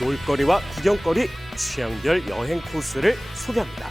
놀거리와 구경거리, 취향별 여행 코스를 소개합니다.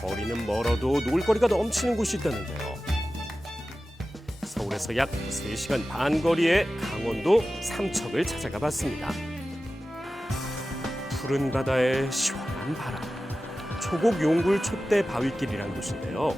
거리는 멀어도 놀거리가 넘치는 곳이 있다는데요. 서울에서 약 3시간 반 거리의 강원도 삼척을 찾아가 봤습니다. 푸른 바다에 시원한 바람, 초곡 용굴 촛대 바위길이란 곳인데요.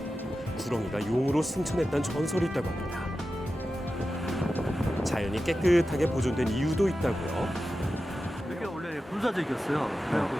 구렁이가 용으로 승천했다는 전설이 있다고 합니다. 자연이 깨끗하게 보존된 이유도 있다고요. 여기가 원래 군사적이었어요. 그래갖고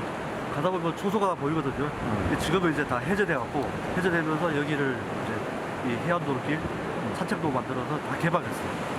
가다 보면 초소가 보이거든요. 근데 지금은 이제 다 해제돼갖고 해제되면서 여기를 이제 이 해안도로길 산책로 만들어서 다 개방했어요.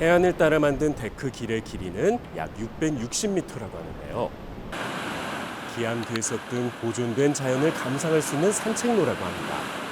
해안을 따라 만든 데크 길의 길이는 약 660m라고 하는데요. 기암 괴석 등 보존된 자연을 감상할 수 있는 산책로라고 합니다.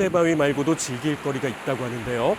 촛대바위 말고도 즐길 거리가 있다고 하는데요.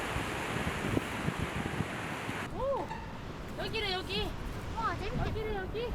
여기래 여기. 와 재밌다. 여기래 여기.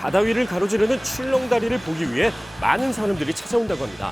바다 위를 가로지르는 출렁다리를 보기 위해 많은 사람들이 찾아온다고 합니다.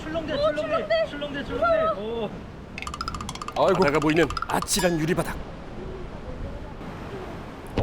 출렁대, 출렁대, 출렁대, 출렁대. 오. 아이고 바다가 보이는 아찔한 유리바닥.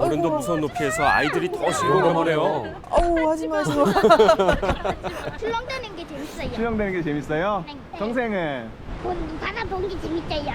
어른도 무서운 높이에서 아이들이 더 즐거운가 보네요. 어우 하지 마시고. 출렁대는 게 재밌어요. 수영되는 게 재밌어요? 네. 동생은 본 바다 본 게 재밌어요.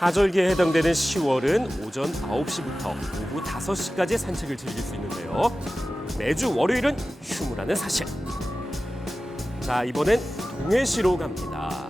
하절기에 해당되는 10월은 오전 9시부터 오후 5시까지 산책을 즐길 수 있는데요. 매주 월요일은 휴무라는 사실. 자, 이번엔 동해시로 갑니다.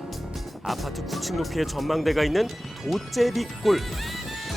아파트 9층 높이의 전망대가 있는 도제비골.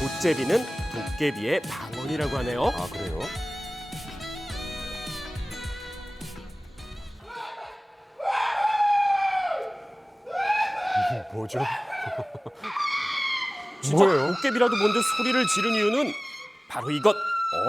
도제비는 도깨비의 방언이라고 하네요. 아 그래요? 뭐죠? 진짜 뭐예요? 도깨비라도 뭔듯 소리를 지른 이유는 바로 이것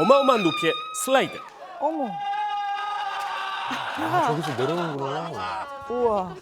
어마어마한 높이의 슬라이드. 어머. 아 저기서 내려오는구나. 우와.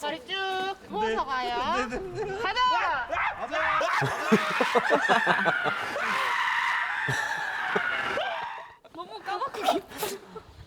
다리 쭉 모아서 가요. 가자. 너무 까맣고 깊어.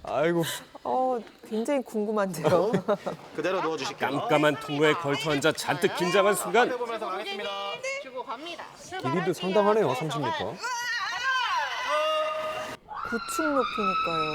아이고 어 굉장히 궁금한데요. 그대로 누워주실게요. 깜깜한 통로에 걸터 앉아 잔뜩 긴장한 순간 보면서 가겠습니다. 주고 갑니다. 길이도 상당하네요 30m. 9층 높이니까요.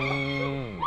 음.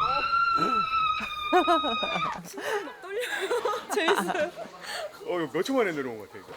어, 이거 몇초 만에 내려온 것 같아, 이거.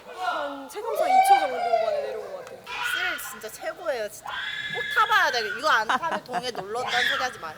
체감상 2초 정도 만에 내려온 것 같아요. 스릴 진짜 최고예요, 진짜. 꼭 타봐야 돼. 이거 안 타면 동해 놀러 온다는 소리 하지 마요.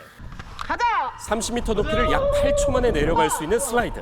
30m 높이를 약 8초 만에 내려갈 수 있는 슬라이드.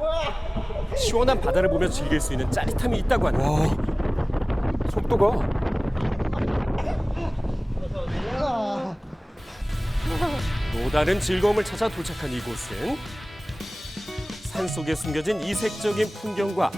시원한 바다를 보며 즐길 수 있는 짜릿함이 있다고 하는데 속도가 또 다른 즐거움을 찾아 도착한 이곳은 산속에 숨겨진 이색적인 풍경과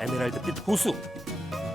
에메랄드빛 호수.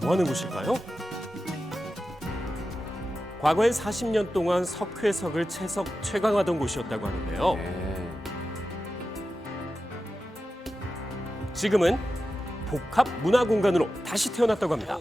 뭐 하는 곳일까요? 과거엔 40년 동안 석회석을 채석 채광하던 곳이었다고 하는데요. 네. 지금은 복합 문화 공간으로 다시 태어났다고 합니다.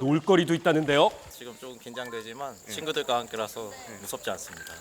놀거리도 있다는데요. 지금 조금 긴장되지만 친구들과 함께라서 무섭지 않습니다.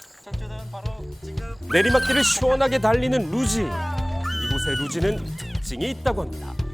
내리막길을 시원하게 달리는 루지. 이곳의 루지는 특징이 있다고 합니다.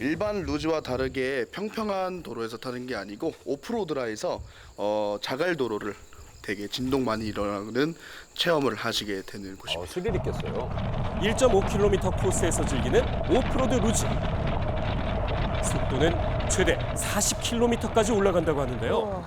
일반 루즈와 다르게 평평한 도로에서 타는 게 아니고 오프로드라 해서 어, 자갈 도로를 되게 진동 많이 일어나는 체험을 하시게 되는 곳입니다. 어, 스릴 있겠어요. 1.5km 코스에서 즐기는 오프로드 루지. 속도는 최대 40km까지 올라간다고 하는데요.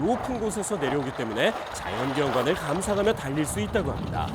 높은 곳에서 내려오기 때문에 자연경관을 감상하며 달릴 수 있다고 합니다.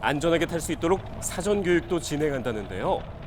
안전하게 탈 수 있도록 사전 교육도 진행한다는데요.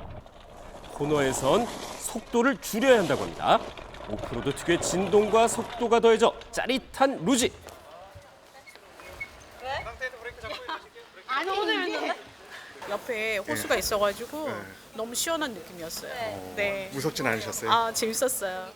코너에선 속도를 줄여야 한다고 합니다. 오프로드 특유의 진동과 속도가 더해져 짜릿한 루지. 아니 오늘 옆에 호수가 있어가지고 너무 시원한 느낌이었어요. 네. 무섭진 않으셨어요? 아, 재밌었어요.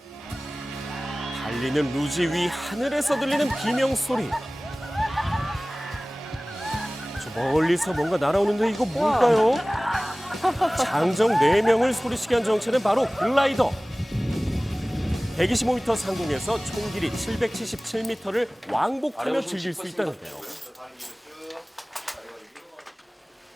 달리는 루지 위 하늘에서 들리는 비명 소리. 저 멀리서 뭔가 날아오는데 이거 뭘까요? 장정 4명을 소리치게 한 정체는 바로 글라이더. 125m 상공에서 총 길이 777m를 왕복하며 즐길 수 있다는데요.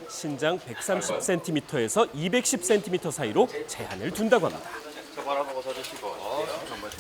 신장 130cm에서 210cm 사이로 제한을 둔다고 합니다.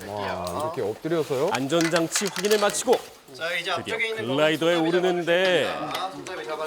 와, 이렇게 엎드려서요? 안전장치 확인을 마치고 드디어 글라이더에 오르는데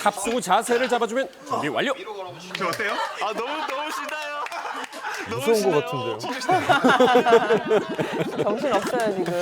탑승 후 자세를 잡아주면 준비 완료. 무서운 것 같은데요. 정신 없어요 지금.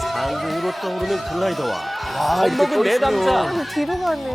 상공으로 떠오르는 글라이더와 아, 겁먹은 내 떨어지면. 남자 뒤로 가네요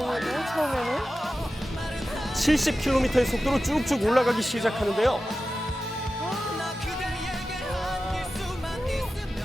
처음에는. 70km의 속도로 쭉쭉 올라가기 시작하는데요.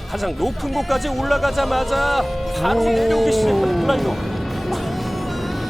가장 높은 곳까지 올라가자마자 바로 내려오기 시작하는 글라이더.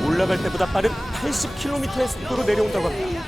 올라갈 때보다 빠른 80km의 속도로 내려온다고 합니다.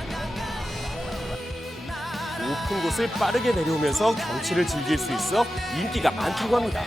높은 곳을 빠르게 내려오면서 경치를 즐길 수 있어 인기가 많다고 합니다.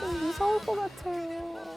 좀 무서울 것 같아요.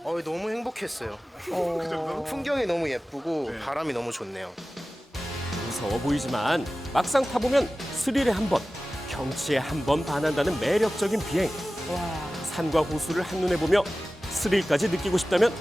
어, 너무 행복했어요. 어. 풍경이 너무 예쁘고 바람이 너무 좋네요. 무서워 보이지만 막상 타보면 스릴에 한 번, 경치에 한 번 반한다는 매력적인 비행. 산과 호수를 한눈에 보며 스릴까지 느끼고 싶다면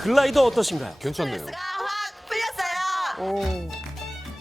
글라이더 어떠신가요? 괜찮네요. 오.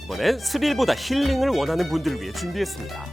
이번엔 스릴보다 힐링을 원하는 분들을 위해 준비했습니다.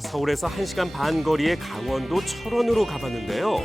서울에서 1시간 반 거리의 강원도 철원으로 가봤는데요.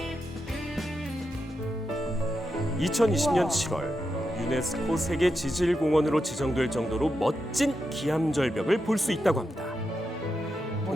2020년 7월 유네스코 세계 지질공원으로 지정될 정도로 멋진 기암절벽을 볼 수 있다고 합니다.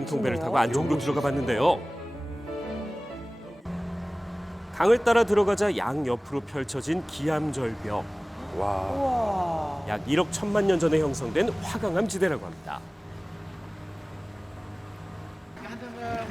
Pon통배를 타고 안쪽으로 들어가 봤는데요. 강을 따라 들어가자 양 옆으로 펼쳐진 기암절벽. 와, 우와. 약 1억 천만 년 전에 형성된 화강암 지대라고 합니다.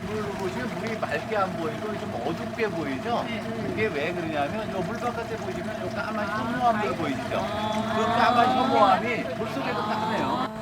물을 보시면 물이 맑게 안 보이고 좀 어둡게 보이죠? 그게 왜 그러냐면 요 물 바깥에 보시면 요 까만 현무암들 보이시죠? 그 까만 현무암이 물 속에도 까매요.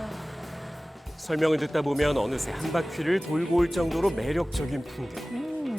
설명을 듣다 보면 어느새 한 바퀴를 돌고 올 정도로 매력적인 풍경.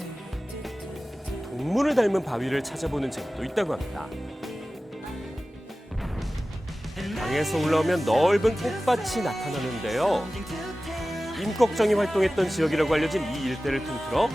동물을 닮은 바위를 찾아보는 재미도 있다고 합니다. 강에서 올라오면 넓은 꽃밭이 나타나는데요. 임꺽정이 활동했던 지역이라고 알려진 이 일대를 통틀어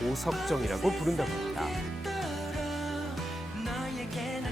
보석정이라고 부른다고 합니다.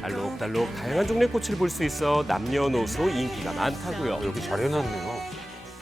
알록달록 다양한 종류의 꽃을 볼 수 있어 남녀노소 인기가 많다고요. 여기 잘 해놨네요.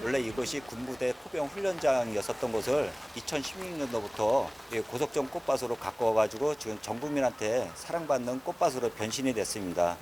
원래 이것이 군부대 포병 훈련장이었었던 곳을 2016년도부터 고석정 꽃밭으로 가꿔가지고 지금 전 국민한테 사랑받는 꽃밭으로 변신이 됐습니다.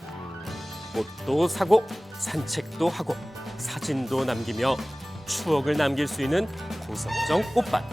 꽃도 사고 산책도 하고 사진도 남기며 추억을 남길 수 있는 고석정 꽃밭.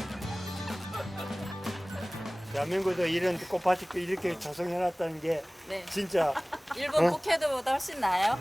대한민국도 이런 꽃밭이 이렇게 조성해놨다는 게 네. 진짜 일본 포켓보다 훨씬 나아요?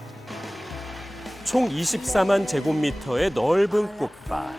총 24만 제곱미터의 넓은 꽃밭.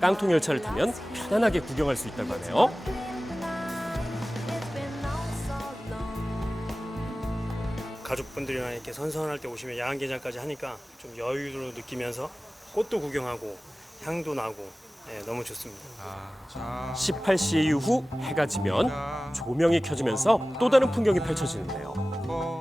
깡통 열차를 타면 편안하게 구경할 수 있다고 하네요. 가족분들이랑 이렇게 선선할 때 오시면 야간 개장까지 하니까 좀 여유를 느끼면서 꽃도 구경하고 향도 나고 네, 너무 좋습니다. 18시 이후 해가 지면 조명이 켜지면서 또 다른 풍경이 펼쳐지는데요.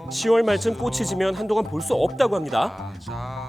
10월 말쯤 꽃이 지면 한동안 볼 수 없다고 합니다.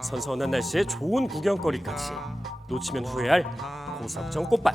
선선한 날씨에 좋은 구경거리까지 놓치면 후회할 고석정 꽃밭.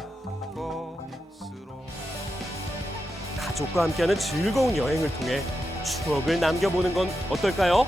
가족과 함께하는 즐거운 여행을 통해 추억을 남겨보는 건 어떨까요?